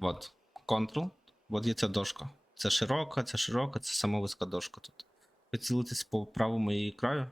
От. Ctrl. От є ця дошка. Це широка, це широка, це сама вузька дошка тут. Поцілитись по правому її краю.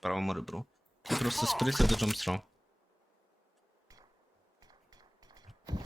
Правому ребру. І просто сприся до джамстру.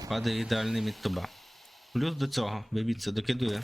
Падає ідеальний від тебе. Плюс до цього, вивіться, докидує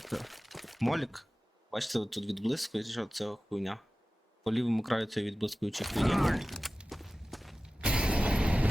молік. Бачите, тут відблискує, що це хуйня. По лівому краю цієї відблискуючої хуйні.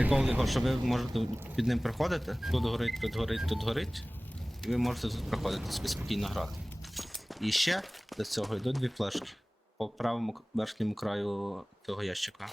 Прикол його, що ви можете під ним проходити. Тут горить, тут горить, тут горить. І ви можете тут проходити, собі спокійно грати. І ще до цього йдуть дві флешки. По правому верхньому краю цього ящика.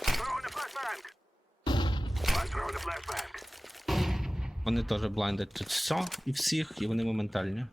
Вони теж блайндять тут все і всіх, і вони моментальні.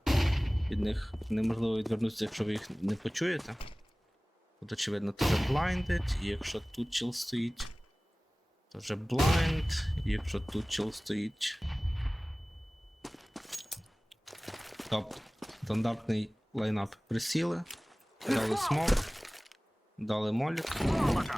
Від них неможливо відвернутися, якщо ви їх не почуєте. Тут, очевидно, теж блайндить, і якщо тут чил стоїть, то вже блайнд, якщо тут чил стоїть. Тобто, стандартний лайнап присіли, дали смок, дали молік,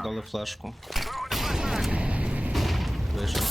дали флешку. Вийшло.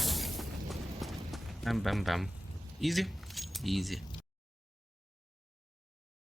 Бем-бем-бем. Ізі? Ізі.